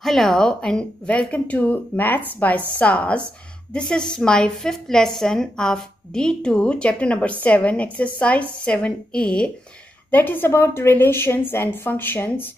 Hello and welcome to Maths by SAZ. This is my fifth lesson of D2, chapter number 7, exercise 7a. That is about relations and functions.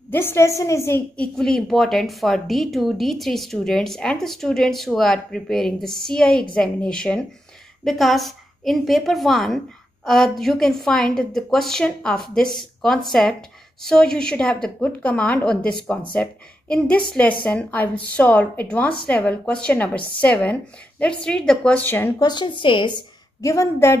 This lesson is equally important for D2, D3 students and the students who are preparing the CI examination because in paper 1, uh, you can find the question of this concept so you should have the good command on this concept. In this lesson, I will solve advanced level question number 7. Let's read the question. Question says, given that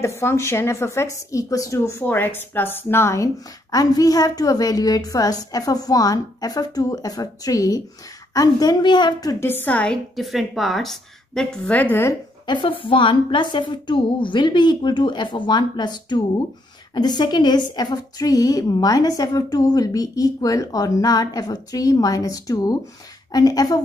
the function f of x equals to 4x plus 9 and we have to evaluate first f of 1, f of 2, f of 3 and then we have to decide different parts that whether f of 1 plus f of 2 will be equal to f of 1 plus 2 and the second is f of 3 minus f of 2 will be equal or not f of 3 minus 2. And f of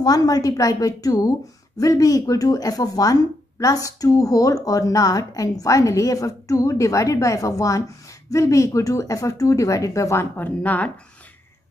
1 multiplied by 2 will be equal to f of 1 plus 2 whole or not. And finally f of 2 divided by f of 1 will be equal to f of 2 divided by 1 or not.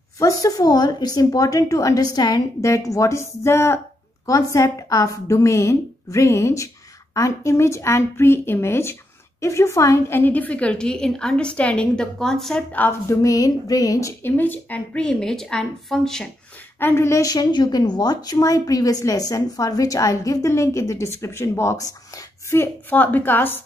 First of all, it's important to understand that what is the concept of domain, range and image and pre-image. If you find any difficulty in understanding the concept of domain, range, image and pre-image and function and relation, you can watch my previous lesson for which I'll give the link in the description box for, because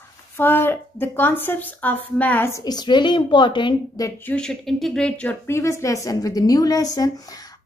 for the concepts of maths, it's really important that you should integrate your previous lesson with the new lesson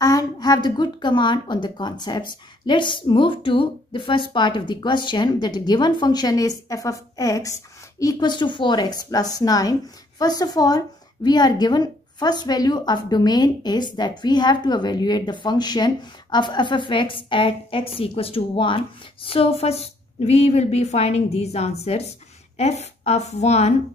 and have the good command on the concepts. Let's move to the first part of the question that the given function is f of x equals to 4x plus 9. First of all, we are given first value of domain is that we have to evaluate the function of f of x at x equals to 1. So first we will be finding these answers. f of 1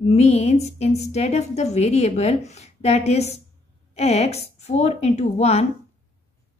means instead of the variable that is x 4 into 1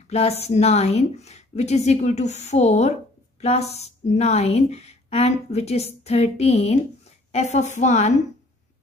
plus 9 which is equal to 4 plus 9 and which is 13 f of 1,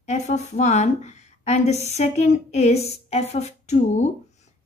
f of 1 and the second is f of 2,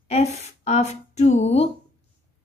f of 2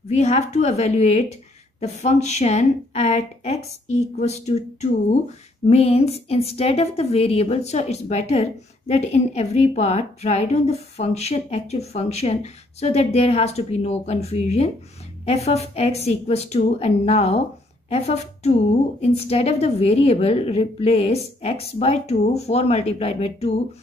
we have to evaluate the function at x equals to 2 means instead of the variable so it's better that in every part write on the function actual function so that there has to be no confusion. f of x equals 2 and now f of 2 instead of the variable replace x by 2 4 multiplied by 2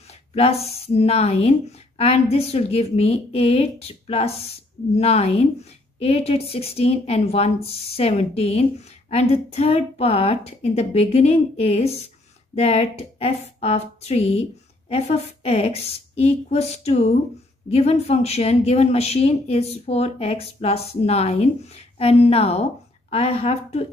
plus 9 and this will give me 8 plus 9 8 at 16 and 1 17 and the third part in the beginning is that f of 3 f of x equals to given function given machine is 4x plus 9 and now I have to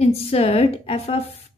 insert f of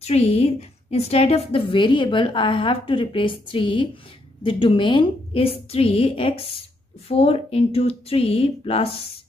3 instead of the variable I have to replace 3 the domain is 3 x 4 into 3 plus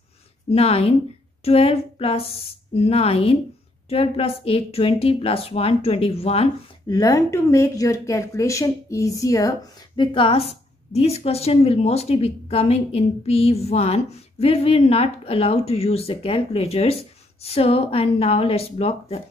9 12 plus 9 12 plus 8 20 plus 1 21 learn to make your calculation easier because these questions will mostly be coming in P1 where we are not allowed to use the calculators so, and now let's block the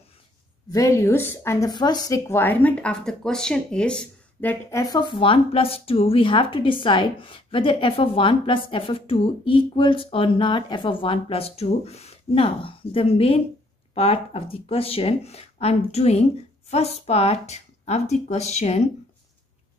values. And the first requirement of the question is that f of 1 plus 2, we have to decide whether f of 1 plus f of 2 equals or not f of 1 plus 2. Now, the main part of the question, I'm doing first part of the question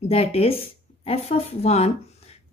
that is f of 1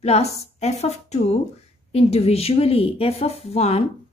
plus f of 2 individually f of 1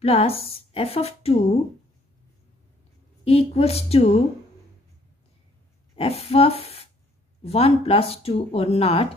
plus f of 2 equals to f of 1 plus 2 or not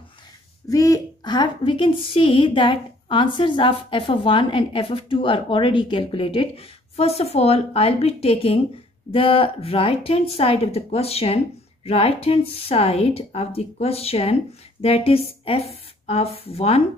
we have we can see that answers of f of 1 and f of 2 are already calculated first of all i'll be taking the right hand side of the question right hand side of the question that is f of 1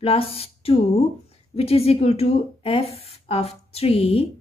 plus 2 which is equal to f of 3,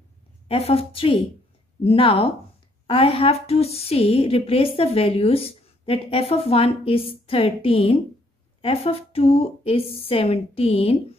f of 3. Now, I have to see, replace the values that f of 1 is 13, f of 2 is 17,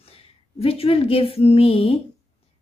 which will give me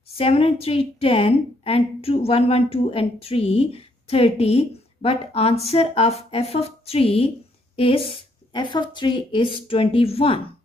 7 and 3 10 and 2 1 1 2 and 3 30 but answer of f of 3 is f of 3 is 21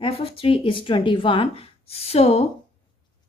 f of 3 is 21 so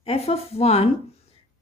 f of 1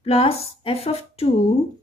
plus f of 2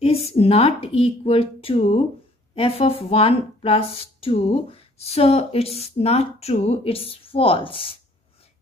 is not equal to f of 1 plus 2 so it's not true it's false.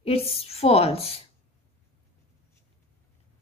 It's false.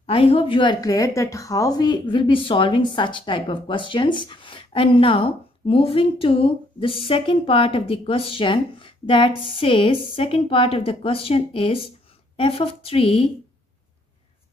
I hope you are clear that how we will be solving such type of questions. And now moving to the second part of the question that says second part of the question is f of 3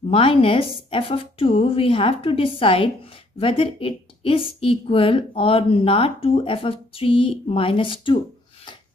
minus f of 2 we have to decide whether it is equal or not to f of 3 minus 2.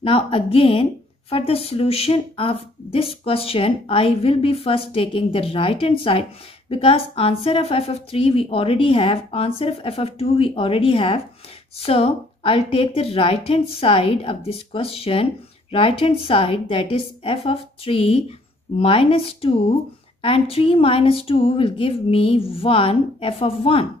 Now again for the solution of this question, I will be first taking the right hand side because answer of f of 3 we already have, answer of f of 2 we already have. So, I'll take the right hand side of this question, right hand side that is f of 3 minus 2 and 3 minus 2 will give me 1 f of 1.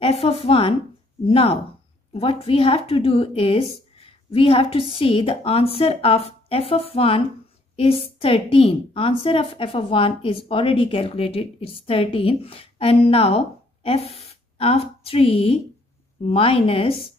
F of 1. Now, what we have to do is we have to see the answer of f of 1 is 13. Answer of f of 1 is already calculated. It's 13. And now f of 3 minus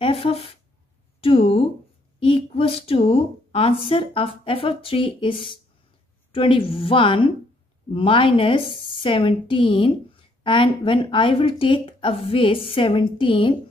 f of 2 equals to answer of f of 3 is 21 minus 17 and when I will take away 17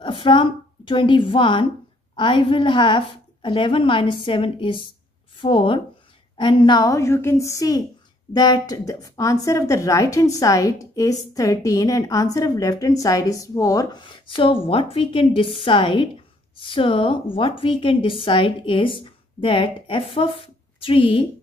uh, from 21 I will have 11 minus 7 is 4 and now you can see that the answer of the right hand side is 13 and answer of left hand side is 4 so what we can decide so what we can decide is that f of 3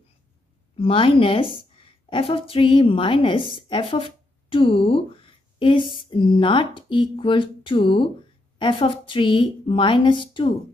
minus f of 3 minus f of 2 is not equal to f of 3 minus 2.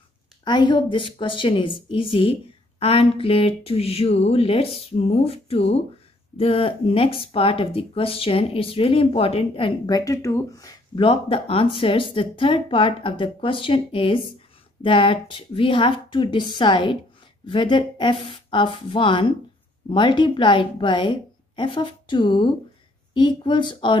I hope this question is easy and clear to you. Let's move to the next part of the question. It's really important and better to block the answers. The third part of the question is that we have to decide whether f of 1 multiplied by f of 2 equals or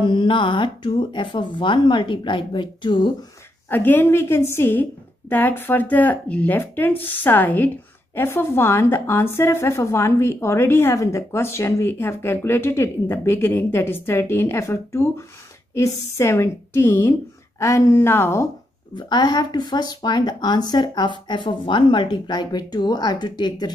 not to f of 1 multiplied by 2 Again, we can see that for the left hand side, f of 1, the answer of f of 1 we already have in the question. We have calculated it in the beginning that is 13. f of 2 is 17. And now I have to first find the answer of f of 1 multiplied by 2. I have to take the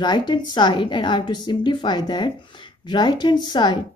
right hand side and I have to simplify that. Right hand side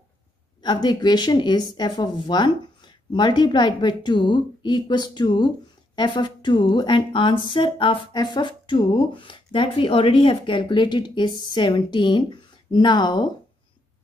of the equation is f of 1 multiplied by 2 equals to f of 2 and answer of f of 2 that we already have calculated is 17. Now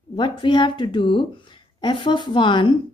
what we have to do f of 1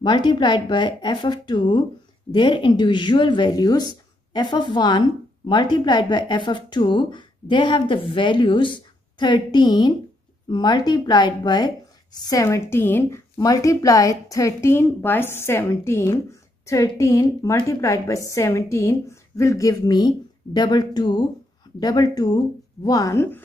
multiplied by f of 2 their individual values f of 1 multiplied by f of 2 they have the values 13 multiplied by 17 multiply 13 by 17 13 multiplied by 17 will give me double two double two one.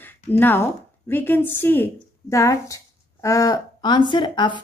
Now we can see that uh, answer of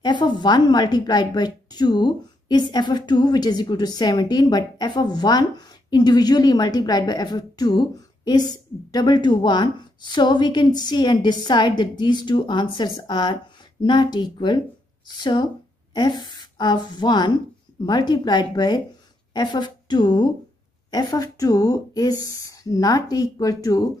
f of 1 multiplied by 2 is f of 2 which is equal to 17 but f of 1 individually multiplied by f of 2 is double to 1 so we can see and decide that these two answers are not equal. So f of 1 multiplied by f of 2 f of 2 is not equal to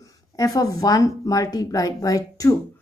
f of 1 multiplied by 2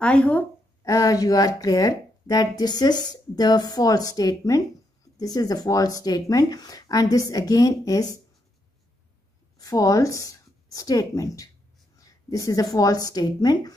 i hope uh, you are clear that this is the false statement. This is the false statement and this again is false statement this is a false statement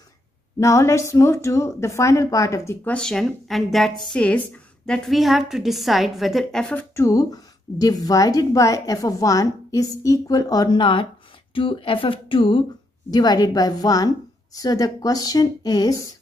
now let's move to the final part of the question and that says that we have to decide whether f of 2 divided by f of 1 is equal or not to f of 2 divided by 1 So the question is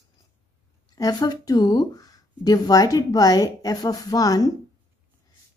f of 2 divided by f of 1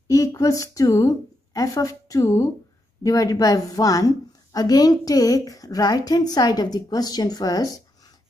equals to f of 2 divided by 1. Again take right hand side of the question first.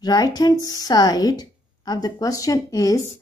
Right hand side of the question is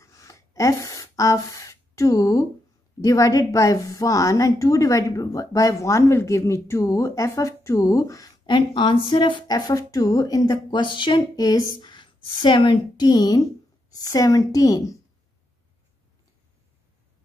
f of 2 divided by 1 and 2 divided by 1 will give me 2 f of 2 and answer of f of 2 in the question is 17 17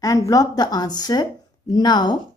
and block the answer now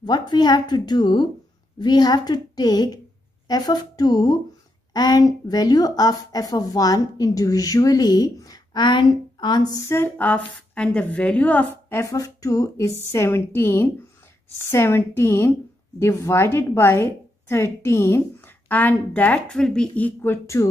what we have to do we have to take f of 2 and value of f of 1 individually and answer of and the value of f of 2 is 17 17 divided by 13 and that will be equal to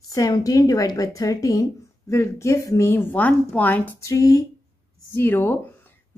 17 divided by 13 will give me 1.30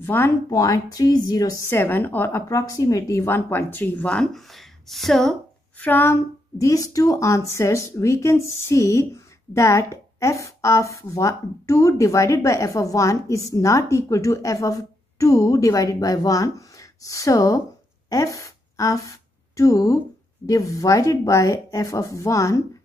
1.307 or approximately 1.31 so from these two answers we can see that f of 1, 2 divided by f of 1 is not equal to f of 2 divided by 1. So, f of 2 divided by f of 1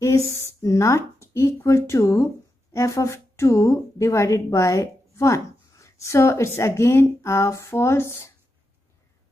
is not equal to f of 2 divided by 1. So, it's again a false,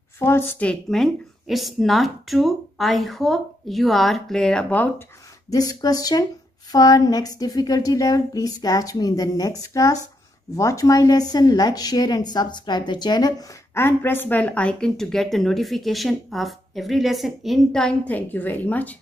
false statement. It's not true. I hope you are clear about this question. For next difficulty level, please catch me in the next class. Watch my lesson, like, share and subscribe the channel and press bell icon to get the notification of every lesson in time. Thank you very much.